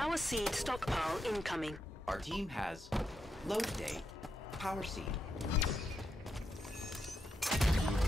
Power seed stockpile incoming. Our team has load date, power seed.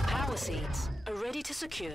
Power seeds are ready to secure.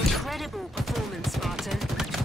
Incredible performance, Spartan.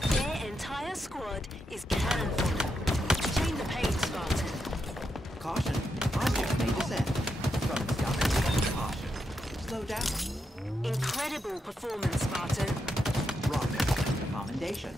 Their entire squad is cannon fodder. Chain the pain, Spartan. Caution, objects may descend. From the sky. Caution. Slow down. Incredible performance, Spartan. Rocket. Commendation.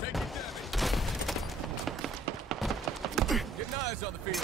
Taking damage. Getting eyes on the field.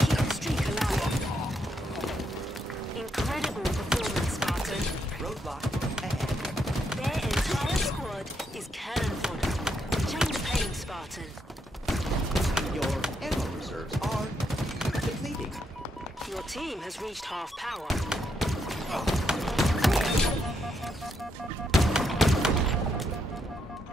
Keep the streak alive. Incredible performance, Spartan. Roadblock ahead. Their entire squad is cannon fodder. Chain the pain, Spartan. Your ammo reserves are depleting. Your team has reached half power.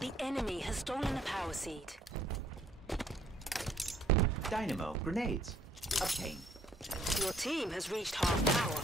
The enemy has stolen a power seed. Dynamo grenades. Obtain. Your team has reached half power.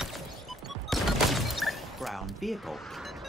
Ground vehicle.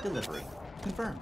Delivery. Confirmed.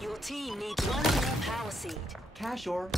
Your team needs one more power seed. Cash or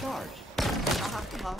charge. Aha, aha.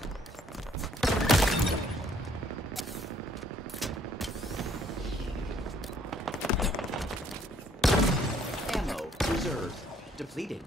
Ammo reserves depleted.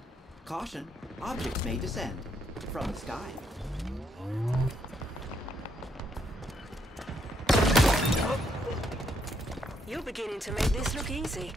Caution, objects may descend from the sky. You're beginning to make this look easy.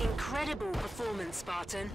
Incredible performance, Spartan.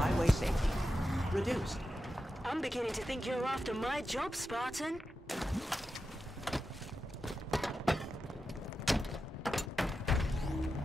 Highway safety reduced. I'm beginning to think you're after my job, Spartan.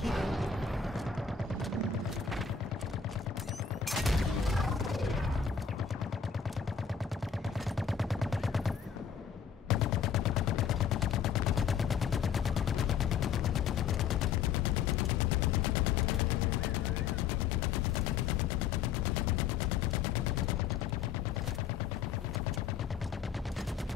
Keep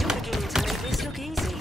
You're beginning to make this look easy.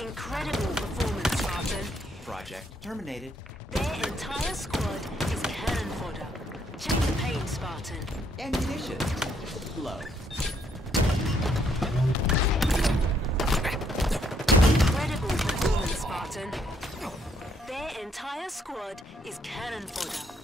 Incredible performance, Spartan. Terminated. Their entire squad is cannon fodder. Chain the pain, Spartan. Ammunition low. Incredible performance, Spartan. Their entire squad is cannon fodder.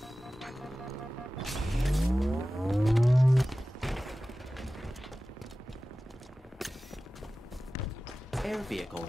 Air vehicle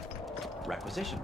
requisitioned.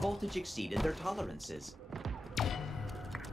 Voltage exceeded their tolerances.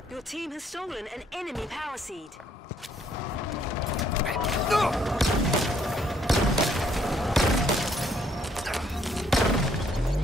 Your team has stolen an enemy power seed.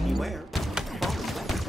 Beware. Fallen weapons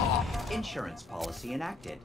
ahead. Insurance policy enacted.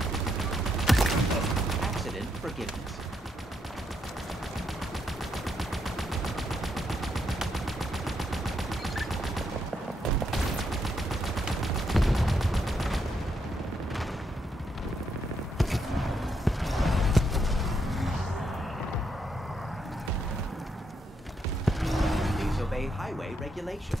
Disobey highway regulations.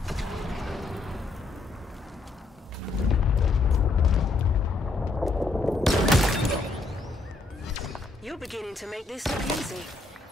You're beginning to make this look easy.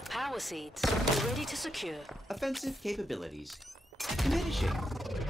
Power seeds. Ready to secure. Offensive capabilities. Diminishing.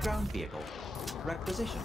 Ground vehicle. Requisition.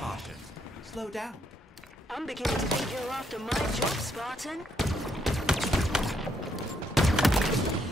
Caution. Slow down. I'm beginning to think you're after my job, Spartan.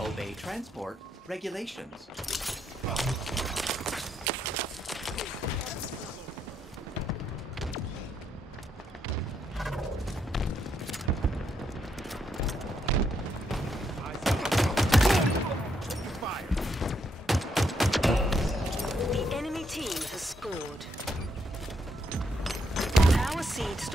Obey transport regulations.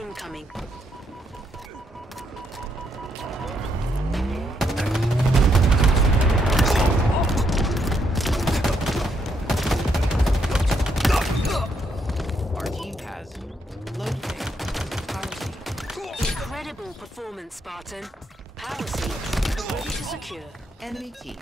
Incoming. Our team has located power seed. Incredible performance, Spartan. Power seed ready to secure. Enemy team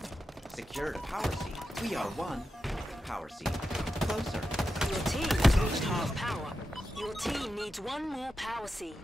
secured a power seed. We are one power seed closer. Your team has reached half power. Your team needs one more power seed.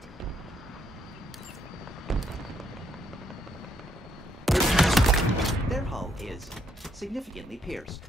Their hull is significantly pierced.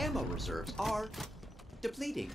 Ammo reserves are depleting.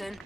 Spartan.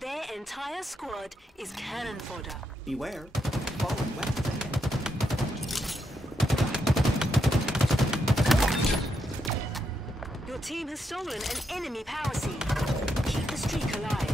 Their entire squad is cannon fodder. Beware, fallen weapons ahead. Your team has stolen an enemy power seed. Keep the streak alive.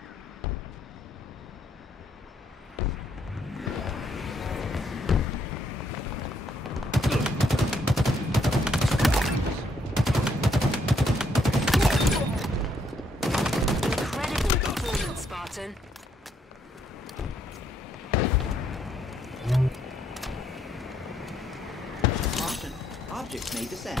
Objects may descend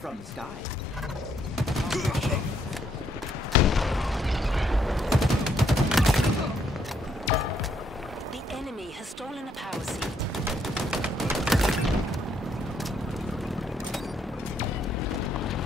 from the sky. The enemy has stolen a power seed.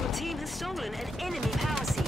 Your team has stolen an enemy power seed.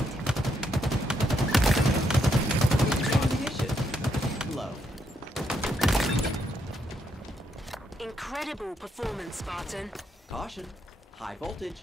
Incredible performance, Spartan. Caution. High voltage.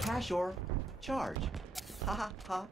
Cash or charge. Ha ha ha.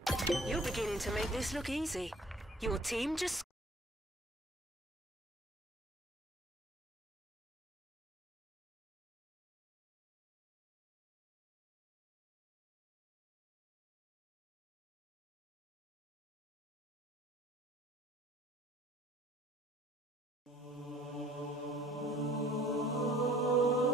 You're beginning to make this look easy. Your team just